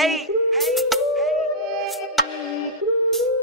Hey.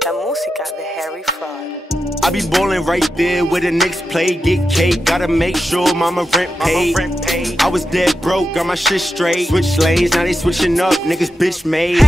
La música de Harry Fraud. I be ballin' right there where the Knicks play. Get cake, gotta make sure mama rent paid. I was dead broke, got my shit straight. Switch lanes, now they switching up, niggas bitch made.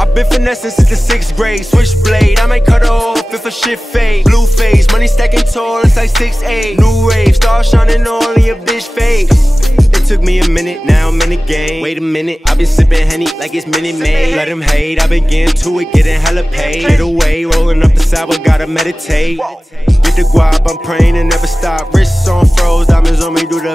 I been finessing since the sixth grade. Switchblade, I might cut her off if a shit fade. Blue face, money stacking tall, it's like 6'8. New wave, star shining only a bitch face. Took me a minute, now I'm in the game. Wait a minute, I been sipping Henny like it's Minute Maid. Let him hate, I been getting to it, getting hella paid. Get away, rolling up the sour, gotta meditate. Get the guap, I'm praying and never stop. Wrists on froze, diamonds on me, do the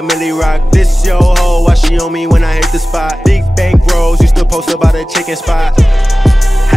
milli rock. This yo ho, why she on me when I hit the spot? Big bank rolls, used to post about a chicken spot.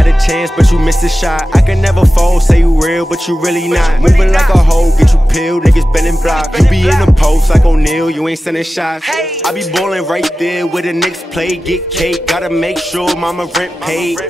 Had a chance, but you missed a shot. I can never fold, say you real, but you really not. Moving like a hoe, get you peeled, niggas bending block. You be in the post like O'Neal, you ain't sending shots. I be ballin' right there where the Knicks play, get cake. Gotta make sure mama rent paid.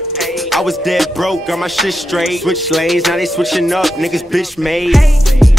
I was dead broke, got my shit straight. Switch lanes, now they switching up, niggas bitch made.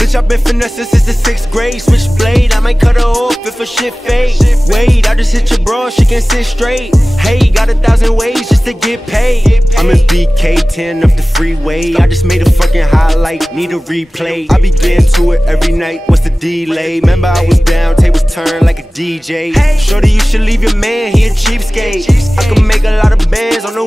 Bitch, I been finessing since the sixth grade. Switchblade, I might cut her off if a shit fade. Wait, I just hit your bra, she can sit straight. Hey, got a thousand ways just to get paid. I'm in BK 10 up the freeway. I just made a fucking highlight, need a replay. I be getting to it every night, what's the delay? Remember, I was down, tables turned like a DJ. Shorty, you should leave your man, he a cheapskate. I can make a lot of bands on a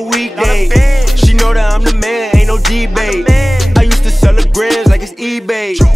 weekday. She know that I'm the man, ain't no debate. I used to sell the grams like it's eBay.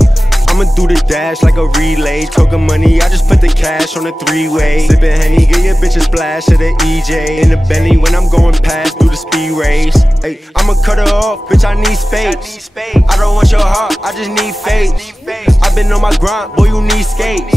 I'ma the dash like a relay. Token money, I just put the cash on the three way. Sippin' Henny, get your bitch a splash of the EJ. In the Bentley when I'm going past through the speed race. Hey, I'ma cut her off, bitch, I need space. I don't want your heart, I just need faith. i been on my grind, boy, you need skates.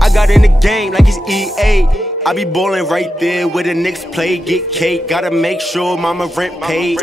I got in the game like it's EA. I be ballin' right there where the Knicks play, get cake. Gotta make sure mama rent paid.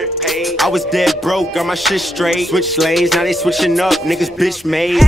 I was dead broke, got my shit straight. Switch lanes, now they switching up, niggas bitch made.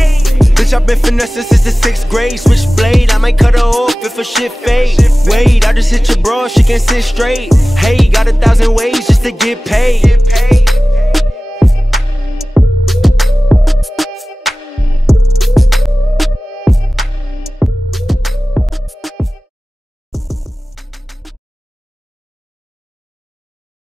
Bitch, I been finessing since the sixth grade. Switch blade, I might cut her off if a shit fade. Wait, I just hit your bra, she can't sit straight. Hey, got thousand ways just to get paid. Get paid.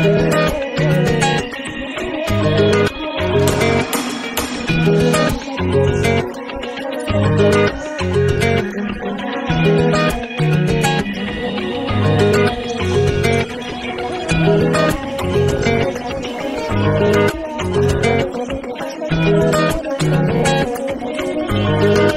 Thank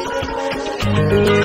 Música